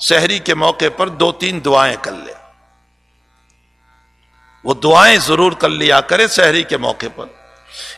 शहरी के मौके पर दो तीन दुआएँ कर ले। वो दुआएँ ज़रूर कर लिया करे शहरी के मौके पर।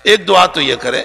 एक दुआ तो यह करे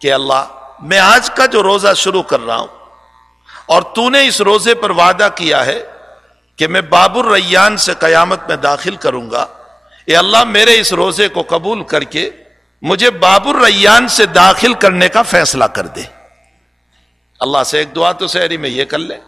कि अल्लाह, मैं आज का जो रोजा शुरू कर रहा हूँ, और तूने इस रोज़े पर वादा किया है कि मैं बाबुर रैयान से कयामत में दाखिल करूँगा। ये अल्लाह, मेरे इस रोज़े को कबूल करके मुझे बाबुर रैयान से दाखिल करने का फैसला कर दे। अल्लाह से एक दुआ तो शहरी में यह कर ले।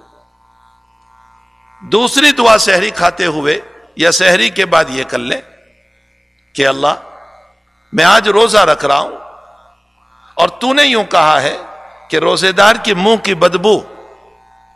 दूसरी दुआ शहरी खाते हुए या शहरी के बाद यह कर ले कि अल्लाह, मैं आज रोजा रख रहा हूँ और तूने यूँ कहा है कि रोजेदार की मुँह की बदबू,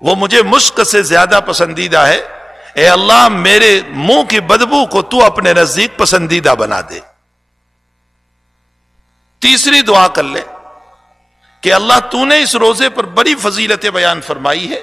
वो मुझे मुश्क से ज़्यादा पसंदीदा है। ए अल्लाह, मेरे मुँह की बदबू को तू अपने नज़दीक पसंदीदा बना दे। तीसरी दुआ कर ले कि अल्लाह, तूने इस रोज़े पर बड़ी फजीलत बयान फरमाई है।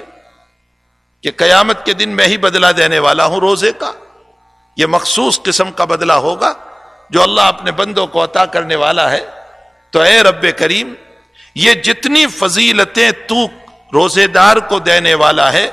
कि कयामत के दिन मैं ही बदला देने वाला हूँ रोज़े का। यह मखसूस किस्म का बदला होगा जो अल्लाह अपने बंदों को अता करने वाला है। तो ए रब करीम, ये जितनी फजीलतें तू रोजेदार को देने वाला है,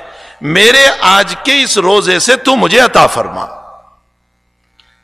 मेरे आज के इस रोज़े से तू मुझे अता फरमा।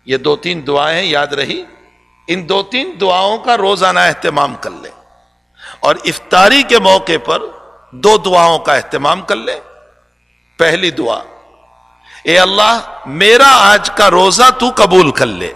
ये दो तीन दुआएँ याद रही। इन दो तीन दुआओं का रोज़ाना एहतमाम कर ले और इफ्तारी के मौके पर दो दुआओं का एहतमाम कर ले। पहली दुआ, ए अल्लाह, मेरा आज का रोजा तू कबूल कर ले।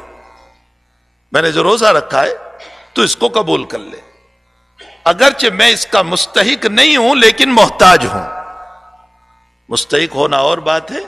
मैंने जो रोजा रखा है तो इसको कबूल कर ले। अगरचे मैं इसका मुस्तहिक नहीं हूँ, लेकिन मोहताज हूँ। मुस्तहिक होना और बात है।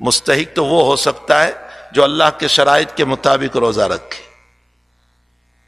मुस्तहिक तो वो हो सकता है, जो अल्लाह के शराइत के मुताबिक रोजा रखे।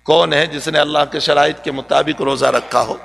कौन है जिसने अल्लाह के शराइत के मुताबिक रोजा रखा हो?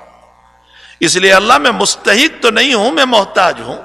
इसलिए अल्लाह, मैं मुस्तहिक तो नहीं हूँ, मैं मोहताज हूँ।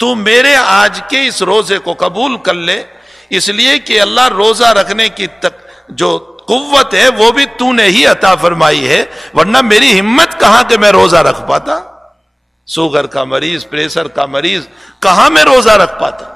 तू मेरे आज के इस रोज़े को कबूल कर ले, इसलिए कि अल्लाह रोजा रखने की तक जो कुत है, वो भी तूने ही अता फरमाई है, वरना मेरी हिम्मत कहाँ कि मैं रोजा रख पाता? शुगर का मरीज़ प्रेशर का मरीज़, कहाँ मैं रोजा रख पाता?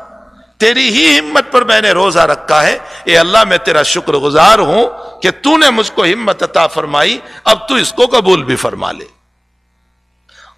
तेरी ही हिम्मत पर मैंने रोजा रखा है ये अल्लाह, मैं तेरा शुक्रगुजार हूँ कि तूने मुझको हिम्मत अता फरमाई, अब तू इसको कबूल भी फरमा ले।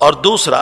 और दूसरा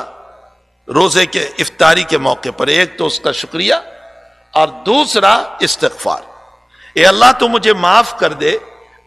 रोज़े के इफ्तारी के मौके पर एक तो उसका शुक्रिया और दूसरा इस्तफार ये अल्लाह तू मुझे माफ़ कर दे,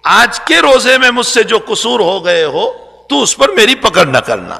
आज के रोज़े में मुझसे जो कसूर हो गए हो, तू उस पर मेरी पकड़ न करना।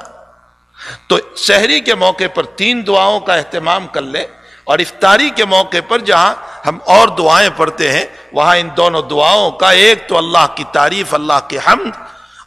तो शहरी के मौके पर तीन दुआओं का एहतमाम कर ले और इफ्तारी के मौके पर जहाँ हम और दुआएँ पढ़ते हैं, वहाँ इन दोनों दुआओं का एक तो अल्लाह की तारीफ़, अल्लाह के हम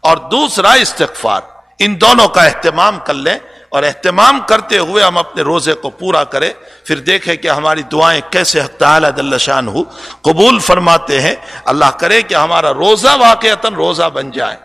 और दूसरा इस्तफार इन दोनों का अहतमाम कर लें और अहतमाम करते हुए हम अपने रोज़े को पूरा करें। फिर देखें कि हमारी दुआएँ कैसे हक हकताशान हो कबूल फरमाते हैं। अल्लाह करे कि हमारा रोजा वाकता रोजा बन जाए।